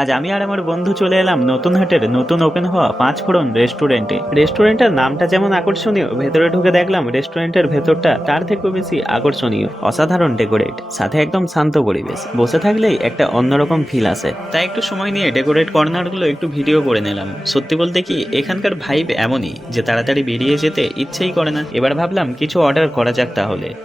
আজ আমি আর আমার বন্ধু চলে এলাম নতুন হাটের নতুন ওপেন হওয়া পাঁচ ফোড়ন রেস্টুরেন্টে রেস্টুরেন্টের নামটা যেমন আকর্ষণীয়, ভেতরে ঢুকে দেখলাম রেস্টুরেন্টের ভেতরটা তার থেকেও বেশি আকর্ষণীয়, অসাধারণ ডেকোরেট সাথে একদম শান্ত পরিবেশ। বসে থাকলেই একটা অন্যরকম ফিল আসে। তাই একটু সময় নিয়ে ডেকোরেট কর্নারগুলো একটু ভিডিও করে নিলাম। সত্যি বলতে কি, এখানকার ভাইব এমনই যে তাড়াতাড়ি বেরিয়ে যেতে ইচ্ছেই করে না। এবার ভাবলাম কিছু অর্ডার করা যাক তাহলে,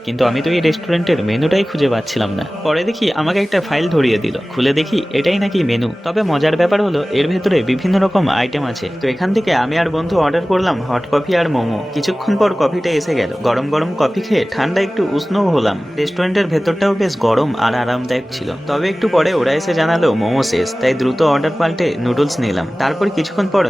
কিন্তু আমি তো এই রেস্টুরেন্টের মেনুটাই খুঁজে পাচ্ছিলাম না। পরে দেখি আমাকে একটা ফাইল ধরিয়ে দিল। খুলে দেখি এটাই নাকি মেনু তবে মজার ব্যাপার হলো, এর ভেতরে বিভিন্ন রকম আইটেম আছে। তো এখান থেকে আমি আর বন্ধু অর্ডার করলাম হট কফি আর মোমো। কিছুক্ষণ পর কফিটা এসে গেল। গরম গরম কফি খেয়ে ঠান্ডা একটু উষ্ণও হলাম। রেস্টুরেন্টের ভেতরটাও বেশ গরম আর আরামদায়ক ছিল। তবে একটু পরে ওরা এসে জানালো, মোমো শেষ। তাই দ্রুত অর্ডার পাল্টে নুডলস নিলাম। তারপর কিছুক্ষণ পর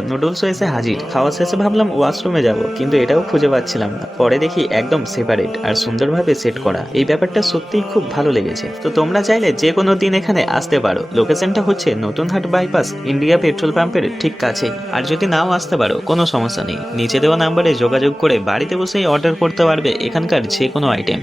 নুডলসও এসে হাজির। খাওয়া শেষে ভাবলাম, ওয়াশরুমে যাব। কিন্তু এটাও খুঁজে পাচ্ছিলাম না। পরে দেখি একদম সেপারেট আর সুন্দরভাবে সেট করা। এই ব্যাপারটা সত্যিই খুব ভালো লেগেছে। তো তোমরা চাইলে যে কোনো দিন এখানে আসতে পারো। লোকেশনটা হচ্ছে নতুনহাট বাইপাস ইন্ডিয়া পেট্রোল পাম্পের ঠিক কাছেই। আর যদি নাও আসতে পারো, কোনো সমস্যা নেই। নিচে দেওয়া নাম্বারে যোগাযোগ করে বাড়িতে বসেই অর্ডার করতে পারবে এখানকার যে কোনো আইটেম